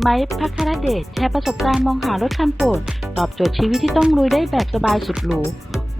ไม้พัครเดชแชร์ประสบการณ์มองหารถคันโปรดตอบโจทย์ชีวิตที่ต้องลุยได้แบบสบายสุดหรู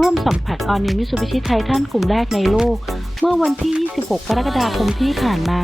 ร่วมสัมผัสออนิมิสุบิชิไททันกลุ่มแรกในโลก เมื่อวันที่ 26 กรกฎาคมที่ผ่านมา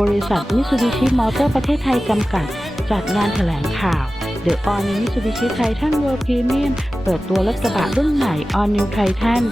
บริษัทมิ t ูบิชิมอเตอร์ประเทศไทยจำกัด จัดงานแถลงข่าว The All New Mitsubishi Titan World Premium เปิดตัวรถกระบะรุ่นใหม่ All New Titan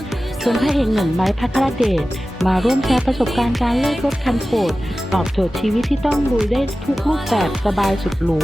ชวนพระเอกหนุ่มไม้พัทรเดชมาร่วมแชร์ประสบการณ์การเลือกรถคันโปรดตอบโจทย์ชีวิตที่ต้องลุยได้ทุกรูปแบบสบายสุดหรู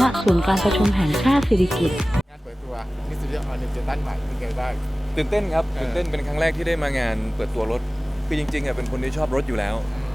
ณศูนย์การประชุมแห่งชาติสิริกิติ์งานเปิดตัวมิสซิลี่ออนนิวเจตันใหม่เป็นไงบ้าง ตื่นเต้นครับเออตื่นเต้นเป็นครั้งแรกที่ได้มางานเปิดตัวรถคือจริงๆอะเป็นคนที่ชอบรถอยู่แล้ว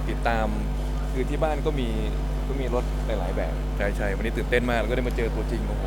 ติดตามคือที่บ้านก็มีก็มีรถหลายๆแบบใช่ใช่วันนี้ตื่นเต้นมากแล้วก็ได้มาเจอตัวจริงโอ้โห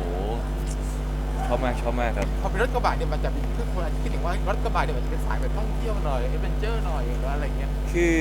ชอบมากชอบมากครับ พอเป็นรถกระบะเนี่ยมันจะมีทุกคนอาจจะคิดถึงว่ารถกระบะเนี่ยมันจะเป็นสายแบบท่องเที่ยวหน่อยเอเวนเจอร์หน่อยหรืออะไรเงี้ยคือ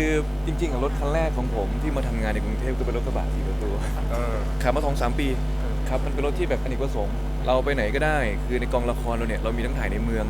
จริงๆอะรถคันแรกของผมที่มาทำงานในกรุงเทพก็เป็นรถกระบะสี่ประตูเออ ขับมาสองสามปีครับมันเป็นรถที่แบบอเนกประสงค์เราไปไหนก็ได้ คือในกองละครเราเนี่ยเรามีทั้งถ่ายในเมือง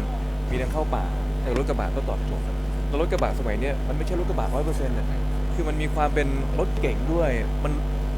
มีทั้งเข้าป่าแต่รถกระบะก็ตอบโจทย์ครับแล้วรถกระบะสมัยเนี้ยมันไม่ใช่รถกระบะร้อยเปอร์เซ็นต์ะคือมันมีความเป็นรถเก่งด้วย มัน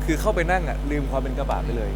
คือเข้าไปนั่งอะลืมความเป็นกระบะไปเลย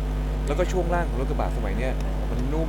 แล้วก็ช่วงล่างของรถกระบะสมัยเนี้ยมันนุ่ม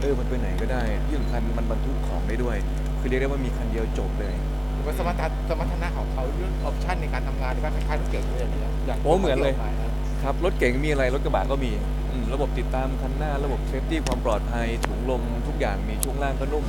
เออมันไปไหนก็ได้ที่สำคัญมันบรรทุกของได้ด้วย คือเรียกได้ว่ามีคันเดียวจบเลย หรือว่าสมรรถนะสมรรถนะของเขาเรื่องออปชั่นในการทำงานที่ว่าคล้ายๆรถเก๋งเลยอย่างเงี้ยอย่างโอ้เหมือนเลยที่รามาะครับ รถเก๋งมีอะไรรถกระบะก็มีอืมระบบติดตามคันหน้า ระบบเซฟตี้ความปลอดภัยถุงลมทุกอย่างมีช่วงล่างก็นุ่ม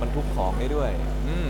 บรรทุกของได้ด้วย อืม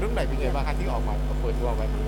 รุ่นไหนเป็นไงบ้างคะที่ออกมาเปิดตัววันนี้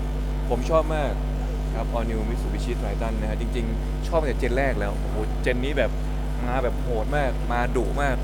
ผมชอบมาก ครับ All New Mitsubishi Triton นะฮะจริงๆ ชอบตั้งแต่เจนแรกแล้วโอ้โหเจนนี้แบบมาแบบโหดมาก มาดุมาก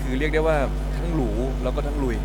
คือเรียกได้ว่าทั้งหรูแล้วก็ทั้งลุย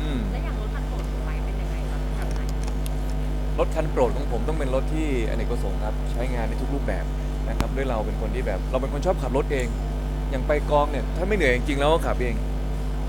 อืมแล้วอย่างรถคันโปรดของไม้เป็นยังไงบ้างทำไงรถคันโปรดของผมต้องเป็นรถที่อเนกประสงค์ครับ ใช้งานในทุกรูปแบบนะครับด้วยเราเป็นคนที่แบบ เราเป็นคนชอบขับรถเอง อย่างไปกองเนี่ยถ้าไม่เหนื่อยจริงๆแล้วก็ขับเอง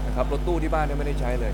นะครับรถตู้ที่บ้านเนี่ยไม่ได้ใช้เลย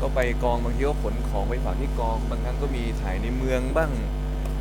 ก็ไปกองบางทีก็ขนของไปฝากที่กอง บางครั้งก็มีถ่ายในเมืองบ้าง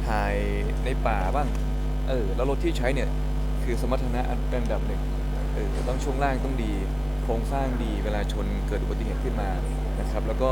ถ่ายในป่าบ้าง เออ แล้วรถที่ใช้เนี่ย คือสมรรถนะอันเป็นอันดับหนึ่ง เออ ต้องช่วงล่างต้องดี โครงสร้างดี เวลาชนเกิดอุบัติเหตุขึ้นมา นะครับ แล้วก็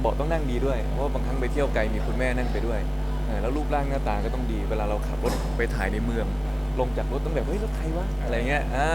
เบาะต้องนั่งดีด้วย เพราะว่าบางครั้งไปเที่ยวไกลมีคุณแม่นั่งไปด้วยเออแล้วรูปร่างหน้าตาก็ต้องดี เวลาเราขับรถไปถ่ายในเมือง ลงจากรถต้องแบบ เฮ้ย รถใครวะ อะไรเงี้ย อ่า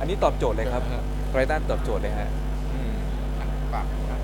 อันนี้ตอบโจทย์เลยครับไบรตันตอบโจทย์เลยฮะอืมฝากครับ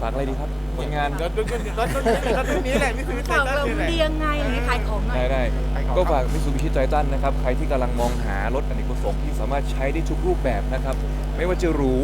ฝากอะไรดีครับ ผลงานรถรุ่นรถรุ่นนี้รถรุ่นนี้แหละมิสซิลี่ไทฝากทันเรานี่แหละเรียงไงอะไรเงี้ขายของหน่อย ได้ได้ขายของก็ฝากมิ t ซูบิชิไ i ทันนะครับ ใครที่กำลังมองหารถอเนกประสงค์ที่สามารถใช้ได้ทุกรูปแบบนะครับ ไม่ว่าจะหรู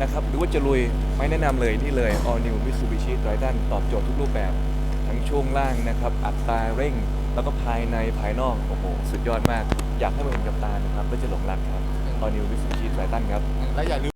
นะครับ หรือว่าจะลุยไม่แนะนำเลยนี่เลย All New Mitsubishi Triton ตอบโจทย์ทุกรูปแบบ ทั้งช่วงล่างนะครับ อัตราเร่ง แล้วก็ภายในภายนอก โอ้โห สุดยอดมาก อยากให้มาเห็นกับตานะครับแล้วจะหลงรักครับ All New Mitsubishi Triton ครับ และอย่าลืม